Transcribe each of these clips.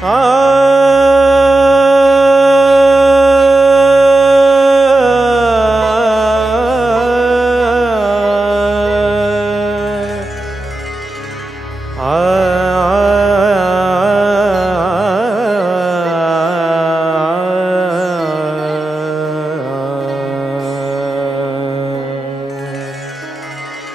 Ah. ah.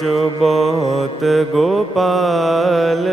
बहुत गोपाल,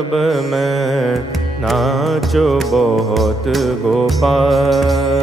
अब मैं नाचो बहुत गोपाल।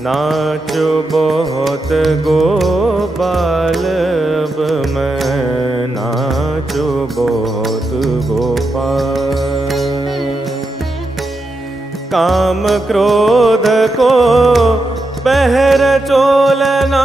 नाचो बहुत गोपाल, अब मैं नाचो बहुत गोपाल। काम क्रोध को पहर चोलना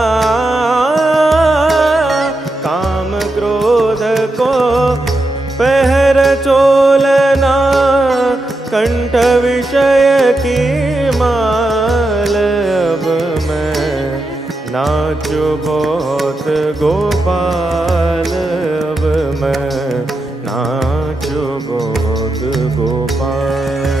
कंठ विषय की माल अब मैं नाचो बहुत गोपाल अब मैं नाचो बहुत गोपाल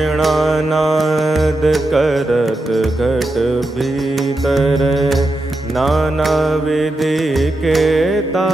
कृष्णानाद करत घट भीतर नाना विधि के ताल।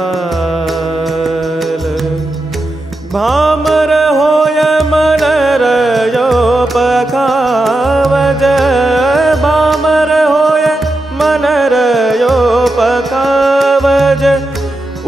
भामर होय मन रयो पखावज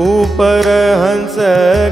ऊपर हंस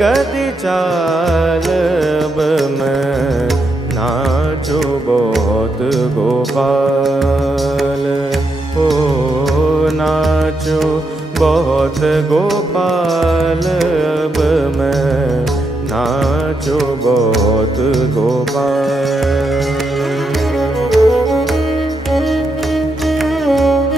गति चाल बहुत गोपाल। ओ नाचो बहुत गोपाल अब मैं नाचो बहुत गोपाल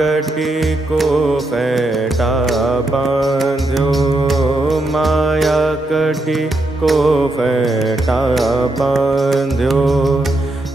कटी को फेटा बांधो। माया कटी को फेटा बांधो।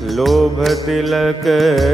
लोभ तिलक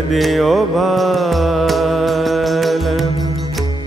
दियो भाल।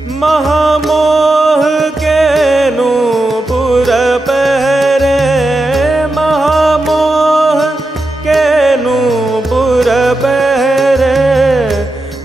महामोह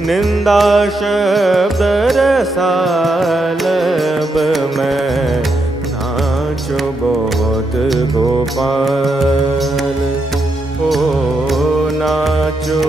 निंदा शब्द रसालब मैं नाचो बहुत गोपाल। ओ नाचो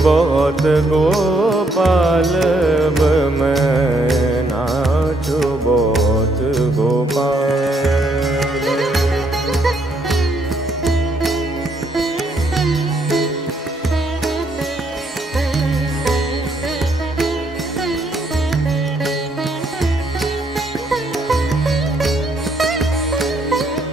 बहुत गोपाल मैं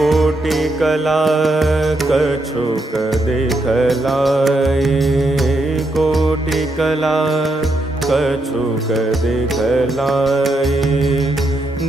कोटि कला कछुक के कोटि कला कछुक किखला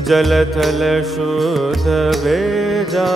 जलथल शुद्ध शोध भेजा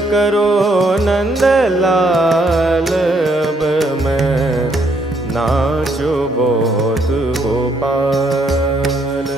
करो नंद लाल, अब मैं नाचो बहुत गोपाल।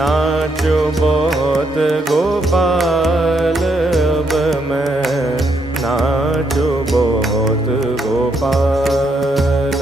नाचो बहुत गोपाल, अब मैं नाचो बहुत गोपाल।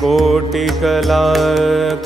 कोटि कला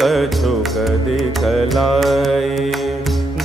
कछुक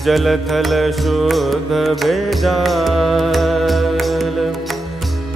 दिखलाई जलथल शुद्ध बेजाल।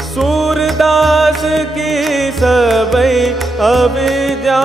सूरदास की सबई अविद्या।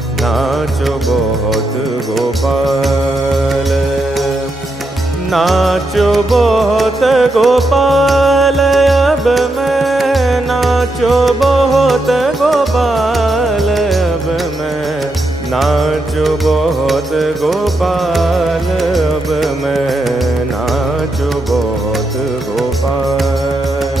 नाचो बहुत गोपाल, अब मैं नाचो बहुत गोपाल, अब मैं नाचो बहुत गोपाल, अब मैं नाचो बहुत गोपाल।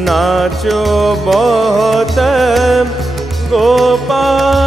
नाचो बहुत गोपाल।